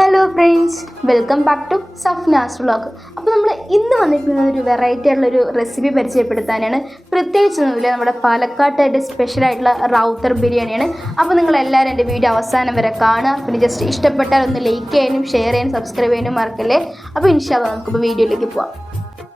Hello friends welcome back to Safnas vlog അപ്പോൾ നമ്മൾ ഇന്ന് വന്നിരിക്കുന്നത് ഒരു വെറൈറ്റി ആയിട്ടുള്ള ഒരു റെസിപ്പി പരിചയപ്പെടുത്താനാണ്. പ്രത്യേകിച്ചൊന്നുമില്ല നമ്മുടെ പാലക്കാട്ടായിട്ട് സ്പെഷ്യൽ ആയിട്ടുള്ള റൗത്തർ ബിരിയാണിയാണ്. അപ്പോൾ നിങ്ങൾ എല്ലാവരും എന്റെ വീഡിയോ അവസാനം വരെ കാണുക. പിന്നെ ജസ്റ്റ് ഇഷ്ടപ്പെട്ടാൽ ഒന്ന് ലൈക്ക് ചെയ്യാനും ഷെയർ ചെയ്യാനും സബ്സ്ക്രൈബ് ചെയ്യാനും മറക്കല്ലേ? അപ്പോൾ ഇൻഷാല്ല നമുക്കിപ്പോൾ വീഡിയോയിലേക്ക് പോവാം.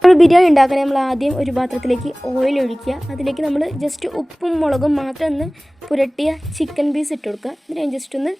നമ്മൾ ബിരിയാണി ഉണ്ടാക്കാൻ നമ്മൾ ആദ്യം ഒരു പാത്രത്തിലേക്ക് ഓയിൽ ഒഴിക്കുക. അതിലേക്ക് നമ്മൾ ജസ്റ്റ് ഉപ്പും മുളകും മാത്രം ഒന്ന് പുരട്ടിയ ചിക്കൻ പീസ് ഇട്ട് കൊടുക്കുക. അതിന് ജസ്റ്റ് ഒന്ന്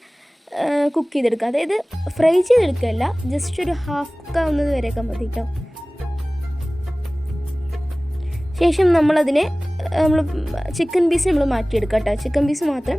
കുക്ക് ചെയ്തെടുക്കുക. അതായത് ഫ്രൈ ചെയ്തെടുക്കുകയല്ല ജസ്റ്റ് ഒരു ഹാഫ് കുക്ക് ആവുന്നത് വരെയൊക്കെ മതി കേട്ടോ ശേഷം നമ്മളതിനെ നമ്മൾ ചിക്കൻ പീസ് നമ്മൾ മാറ്റിയെടുക്കുക കേട്ടോ ചിക്കൻ പീസ് മാത്രം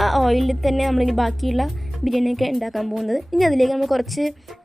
ആ ഓയിലിൽ തന്നെ നമ്മൾ ബാക്കിയുള്ള ബിരിയാണിയൊക്കെ ഉണ്ടാക്കാൻ പോകുന്നത്. ഇനി അതിലേക്ക് നമ്മൾ കുറച്ച്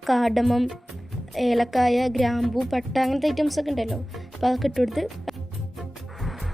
കാടമം ഏലക്കായ ഗ്രാമ്പു പട്ട അങ്ങനത്തെ ഐറ്റംസ് ഒക്കെ ഉണ്ടല്ലോ. അപ്പോൾ അതൊക്കെ ഇട്ടുകൊടുത്ത്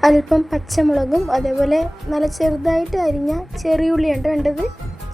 അല്പം പച്ചമുളകും അതേപോലെ നല്ല ചെറുതായിട്ട് അരിഞ്ഞ ചെറിയ ഉള്ളിയാണ് വേണ്ടത്.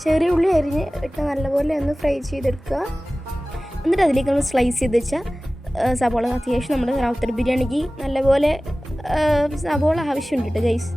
ചെറിയ ഉള്ളി അരിഞ്ഞ് ഇട്ട് നല്ലപോലെ ഒന്ന് ഫ്രൈ ചെയ്തെടുക്കുക. എന്നിട്ട് അതിലേക്ക് നമ്മൾ സ്ലൈസ് ചെയ്ത് വെച്ചാൽ സബോള അത്യാവശ്യം നമ്മുടെ റൗത്തർ ബിരിയാണിക്ക് നല്ലപോലെ സബോള ആവശ്യമുണ്ട് കേട്ടോ ഗൈസ്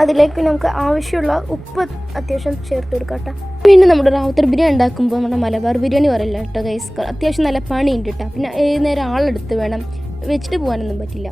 അതിലേക്ക് നമുക്ക് ആവശ്യമുള്ള ഉപ്പ് അത്യാവശ്യം ചേർത്ത് കൊടുക്കാം കേട്ടോ പിന്നെ നമ്മുടെ റാവുത്തർ ബിരിയാണി ഉണ്ടാക്കുമ്പോൾ നമ്മുടെ മലബാർ ബിരിയാണി പറയില്ല കേട്ടോ ഗൈസ് അത്യാവശ്യം നല്ല പണിയുണ്ട് കേട്ടോ പിന്നെ ഏത് നേരം ആളെടുത്ത് വേണം. വെച്ചിട്ട് പോകാനൊന്നും പറ്റില്ല.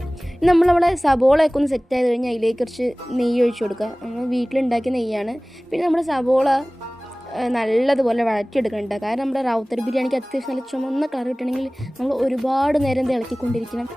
നമ്മളവിടെ സബോളയൊക്കെ ഒന്ന് സെറ്റ് ആയത് കഴിഞ്ഞാൽ അതിലേക്ക് കുറച്ച് നെയ്യ് ഒഴിച്ച് കൊടുക്കുക. നമ്മൾ വീട്ടിലുണ്ടാക്കിയ നെയ്യാണ്. പിന്നെ നമ്മുടെ സബോള നല്ലതുപോലെ വഴറ്റിയെടുക്കണ്ട കാരണം നമ്മുടെ റാവുത്തർ ബിരിയാണിക്ക് അത്യാവശ്യം നല്ല ചുമന്ന കളർ കിട്ടണമെങ്കിൽ നമ്മൾ ഒരുപാട് നേരം തിളക്കിക്കൊണ്ടിരിക്കണം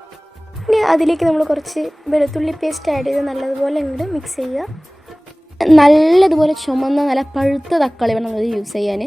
ഇനി അതിലേക്ക് നമ്മൾ കുറച്ച് വെളുത്തുള്ളി പേസ്റ്റ് ആഡ് ചെയ്ത് നല്ലതുപോലെ ഇങ്ങോട്ട് മിക്സ് ചെയ്യുക. നല്ലതുപോലെ ചുമന്ന നല്ല പഴുത്ത തക്കാളി വേണം നമ്മൾ യൂസ് ചെയ്യാൻ.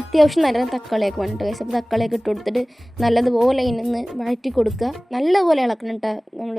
അത്യാവശ്യം നല്ല തക്കാളിയൊക്കെ വേണം കേട്ടോ അപ്പോൾ തക്കാളിയൊക്കെ ഇട്ട് കൊടുത്തിട്ട് നല്ലതുപോലെ ഇതിനൊന്ന് വഴറ്റി കൊടുക്കുക. നല്ലതുപോലെ ഇളക്കണം കേട്ടോ. നമ്മൾ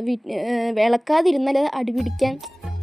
ഇളക്കാതിരുന്നാൽ അടി പിടിക്കാൻ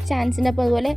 ചാൻസ് ഉണ്ട്. അപ്പോൾ അതുപോലെ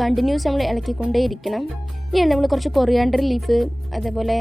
കണ്ടിന്യൂസ് നമ്മൾ ഇളക്കിക്കൊണ്ടേ ഇരിക്കണം. ഇനി നമ്മൾ കുറച്ച് കൊറിയാണ്ടർ ലീഫ് അതേപോലെ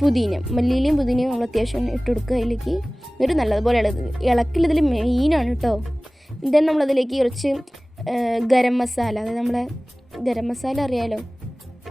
പുതിന. മല്ലിയിലയും പുതിനയും നമ്മൾ അത്യാവശ്യം ഇട്ട് കൊടുക്കുക അതിലേക്ക്. എന്നിട്ട് നല്ലതുപോലെ ഇളക്ക് ഇളക്കിലതിൽ മെയിനാണ് കേട്ടോ. ദെൻ നമ്മളതിലേക്ക് കുറച്ച് ഗരം മസാല അതായത് നമ്മളെ ഗരം മസാല അറിയാലോ?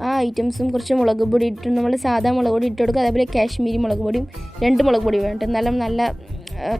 ആ ഐറ്റംസും കുറച്ച് മുളക് പൊടി ഇട്ട് നമ്മൾ സാധാ മുളക് പൊടി ഇട്ട് കൊടുക്കുക അതേപോലെ കാശ്മീരി മുളക് പൊടിയും രണ്ട് മുളക് പൊടി വേണ്ട നല്ല നല്ല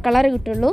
കളർ കിട്ടുള്ളൂ.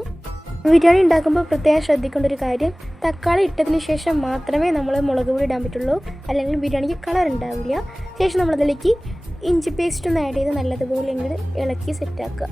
ബിരിയാണി ഉണ്ടാക്കുമ്പോൾ പ്രത്യേകം ശ്രദ്ധിക്കേണ്ട ഒരു കാര്യം തക്കാളി ഇട്ടതിന് ശേഷം മാത്രമേ നമ്മൾ മുളക് പൊടി ഇടാൻ പറ്റുള്ളൂ. അല്ലെങ്കിൽ ബിരിയാണിക്ക് കളർ ഉണ്ടാവില്ല. ശേഷം നമ്മളതിലേക്ക് ഇഞ്ചി പേസ്റ്റ് ഒന്ന് ആഡ് ചെയ്ത് നല്ലതുപോലെ ഇങ്ങോട്ട് ഇളക്കി സെറ്റാക്കുക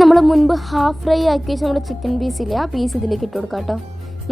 നമ്മൾ മുൻപ് ഹാഫ് ഫ്രൈ ആക്കി വെച്ച് നമ്മുടെ ചിക്കൻ പീസില്ലേ ആ പീസ് ഇതിലേക്ക് ഇട്ട് കൊടുക്കാം കേട്ടോ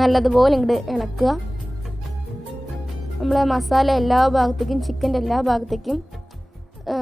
നല്ലതുപോലെ ഇങ്ങോട്ട് ഇളക്കുക. നമ്മളെ മസാല എല്ലാ ഭാഗത്തേക്കും ചിക്കന്റെ എല്ലാ ഭാഗത്തേക്കും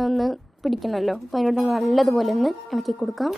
ഒന്ന് പിടിക്കണമല്ലോ. അപ്പോൾ അതിനോട് നല്ലതുപോലെ ഒന്ന് ഇളക്കി കൊടുക്കാം.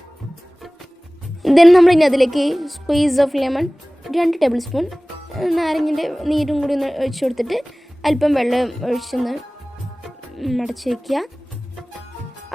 ദെൻ നമ്മൾ ഇനി അതിലേക്ക് സ്ക്വീസ് ഓഫ് ലെമൺ രണ്ട് ടേബിൾ സ്പൂൺ നാരങ്ങന്റെ നീരും കൂടി ഒന്ന് ഒഴിച്ചു കൊടുത്തിട്ട് അല്പം വെള്ളം ഒഴിച്ചൊന്ന് മടച്ച് വയ്ക്കുക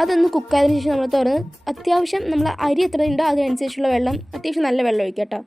അതൊന്ന് കുക്കായതിനു ശേഷം നമ്മൾ തുറന്ന് അത്യാവശ്യം നമ്മൾ അരി എത്ര ഉണ്ടോ അതിനനുസരിച്ചുള്ള വെള്ളം അത്യാവശ്യം നല്ല വെള്ളം ഒഴിക്കുക കേട്ടോ.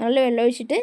നല്ല വെള്ളം ഒഴിച്ചിട്ട്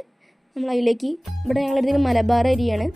നമ്മൾ അതിലേക്ക് ഇവിടെ ഞങ്ങൾ മലബാർ അരിയാണ്.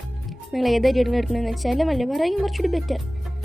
നിങ്ങൾ ഏത് അരിയാണ് എടുക്കണമെന്ന് വെച്ചാൽ അരിയും കുറച്ചുകൂടി ബെറ്റർ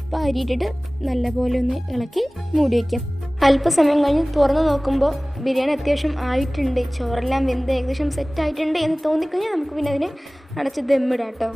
അപ്പോൾ അരി ഇട്ടിട്ട് നല്ലപോലെ ഒന്ന് ഇളക്കി മൂടി വയ്ക്കാം അല്പസമയം കഴിഞ്ഞ് തുറന്ന് നോക്കുമ്പോൾ ബിരിയാണി അത്യാവശ്യം ആയിട്ടുണ്ട്. ചോറെല്ലാം വെന്ത് ഏകദേശം സെറ്റ് ആയിട്ടുണ്ട് എന്ന് തോന്നിക്കഴിഞ്ഞാൽ നമുക്ക് പിന്നെ അതിനെ അടച്ച് ദമ്മിടാം കേട്ടോ.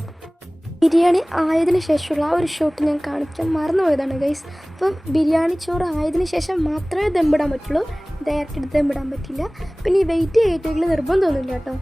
ബിരിയാണി ആയതിനു ശേഷമുള്ള ആ ഒരു ഷോട്ട് ഞാൻ കാണിക്കാൻ മറന്നുപോയതാണ് ഗൈസ് അപ്പം ബിരിയാണി ചോറ് ആയതിനു ശേഷം മാത്രമേ ദമ്മിടാൻ പറ്റുള്ളൂ. ഡയറക്റ്റ് ദമ്മിടാൻ പറ്റില്ല. പിന്നെ ഈ വെയിറ്റ് ചെയ്തിട്ടെങ്കിലും നിർബന്ധമൊന്നുമില്ല കേട്ടോ.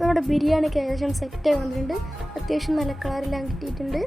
നമ്മുടെ ബിരിയാണിക്ക് ഏകദേശം സെറ്റായി വന്നിട്ടുണ്ട്. അത്യാവശ്യം നല്ല കളറെല്ലാം കിട്ടിയിട്ടുണ്ട്.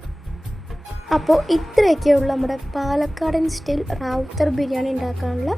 അപ്പോൾ ഇത്രയൊക്കെയുള്ള നമ്മുടെ പാലക്കാടൻ സ്റ്റൈൽ റാവുത്തർ ബിരിയാണി ഉണ്ടാക്കാനുള്ള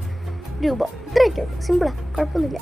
രൂപം. ഇത്രയൊക്കെ ഉള്ളൂ. സിമ്പിളാണ് കുഴപ്പമൊന്നുമില്ല.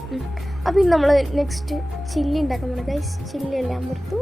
അപ്പോൾ ഇന്ന് നമ്മൾ നെക്സ്റ്റ് ചില്ലി ഉണ്ടാക്കാൻ പോകണം ഗൈസ് ചില്ലി എല്ലാം മുറുത്തു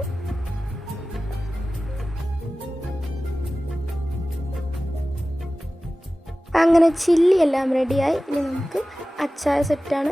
അങ്ങനെ ചില്ലി എല്ലാം റെഡിയായി ഇനി നമുക്ക് അച്ചായ സെറ്റാണ്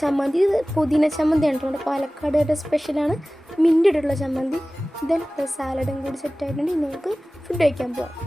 ചമ്മന്തി പുതിന ചമ്മന്തിയാണ് നമ്മുടെ പാലക്കാടുകാരുടെ സ്പെഷ്യലാണ് മിന്റിട്ടുള്ള ചമ്മന്തി. ദെൻ സാലഡും കൂടി സെറ്റായിട്ടുണ്ട് ഇനി നമുക്ക് ഫുഡ് കഴിക്കാൻ പോവാം.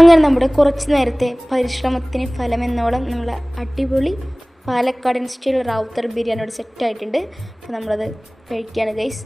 അങ്ങനെ നമ്മുടെ കുറച്ച് നേരത്തെ പരിശ്രമത്തിന് ഫലമെന്നോളം നമ്മൾ അടിപൊളി പാലക്കാടൻ സ്റ്റൈൽ റാവുത്തർ ബിരിയാണിയോട് സെറ്റ് ആയിട്ടുണ്ട്. അപ്പോൾ നമ്മളത് കഴിക്കുകയാണ് ഗൈസ്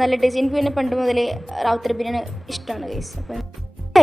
നല്ല ടേസ്റ്റ് എനിക്ക് പിന്നെ പണ്ട് മുതലേ റാവുത്തർ ബിരിയാണി ഇഷ്ടമാണ് ഗൈസ് അപ്പോൾ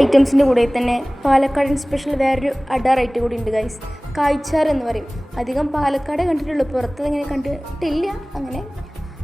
ഐറ്റംസിന്റെ കൂടെ തന്നെ പാലക്കാടൻ സ്പെഷ്യൽ വേറൊരു അഡാർ ഐറ്റം കൂടി ഉണ്ട് ഗൈസ് കായ്ച്ചാർ എന്ന് പറയും. അധികം പാലക്കാട് കണ്ടിട്ടുള്ളൂ. പുറത്ത് ഇങ്ങനെ കണ്ടിട്ടില്ല. അങ്ങനെ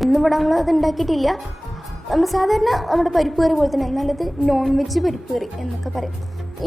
ഇന്നിവിടെ നമ്മൾ അത് ഉണ്ടാക്കിയിട്ടില്ല. നമ്മൾ സാധാരണ നമ്മുടെ പരിപ്പ് കറി പോലെ തന്നെ നല്ലത് നോൺ വെജ് പരിപ്പ് കറി എന്നൊക്കെ പറയും.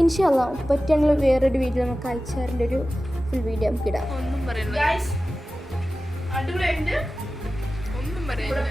ഇൻഷല്ല പറ്റുള്ള വേറൊരു വീഡിയോ നമുക്ക് അയച്ചാറിന്റെ ഒരു ഫുൾ വീഡിയോ നമുക്ക് ഇടാം.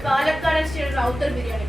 പാലക്കാട് സ്റ്റൈലുള്ള ഔട്ടർ ബിരിയാണി.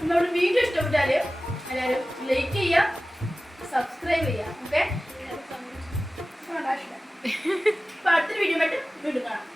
നമ്മുടെ വീഡിയോ ഇഷ്ടപ്പെട്ടാൽ എല്ലാവരും ലൈക്ക് ചെയ്യുക സബ്സ്ക്രൈബ് ചെയ്യുക ഓക്കെ അടുത്തൊരു വീഡിയോ ആയിട്ട് വീണ്ടും കാണാം.